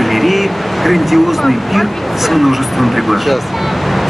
галерее грандиозный пир с множеством приглашений.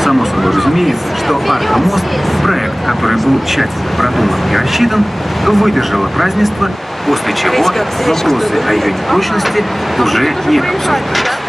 Само собой разумеется, что Арка-мост, проект, который был тщательно продуман и рассчитан, выдержала празднество, после чего вопросы о ее непрочности уже не обсуждались.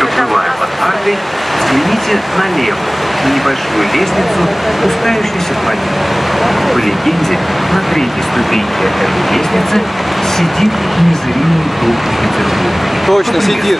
Проплывая под аркой, взгляните налево, на небольшую лестницу, сидит незримый дух Петербурга. Точно, сидит.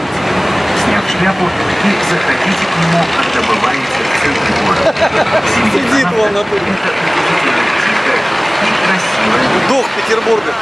Сняв шляпу и заходите к нему, когда бываете в центре города. Сидит вон на Это и красивая Дух Петербурга.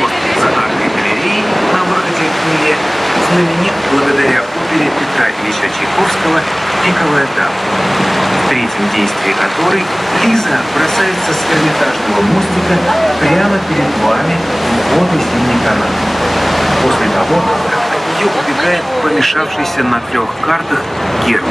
Мост за аркой галереи на выходе к Неве знаменит благодаря опере Петра Ильича Чайковского «Пиковая дама», в третьем действии которой Лиза бросается с эрмитажного мостика прямо перед вами в воды синий канал. После того, как от нее убегает помешавшийся на трех картах Герман.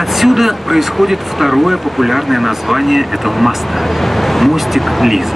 Отсюда происходит второе популярное название этого моста – мостик Лизы.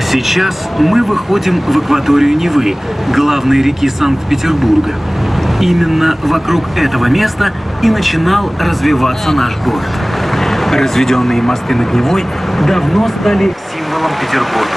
Сейчас мы выходим в акваторию Невы, главной реки Санкт-Петербурга. Именно вокруг этого места и начинал развиваться наш город. Разведенные мосты над Невой давно стали символом Петербурга.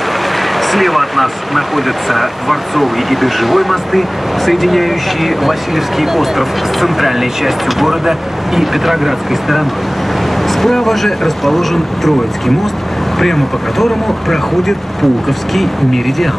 Слева от нас находятся Дворцовый и Биржевой мосты, соединяющие Васильевский остров с центральной частью города и Петроградской стороной. Справа же расположен Троицкий мост, прямо по которому проходит Пулковский меридиан.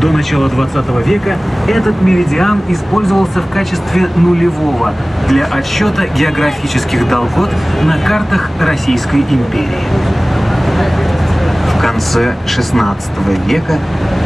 До начала 20 века этот меридиан использовался в качестве нулевого для отсчета географических долгот на картах Российской империи. В конце 16 века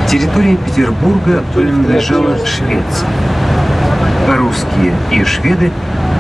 территория Петербурга принадлежала Швеции. Русские и шведы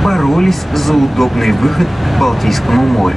боролись за удобный выход к Балтийскому морю.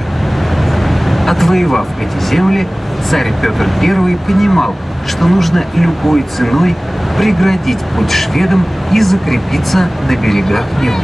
Отвоевав эти земли, царь Петр I понимал, что нужно любой ценой преградить путь шведам и закрепиться на берегах Невы.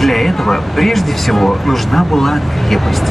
Для этого прежде всего нужна была крепость.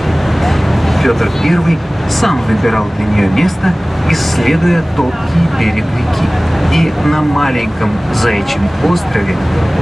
Петр I сам выбирал для нее место, исследуя тонкий берег реки. И на маленьком Заячьем острове,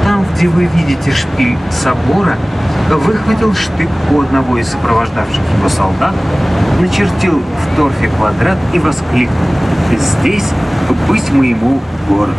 там, где вы видите шпиль собора, выхватил штык у одного из сопровождавших его солдат, начертил в торфе квадрат и воскликнул «Здесь быть моему городу».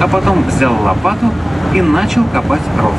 А потом взял лопату и начал копать ров.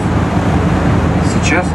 Сейчас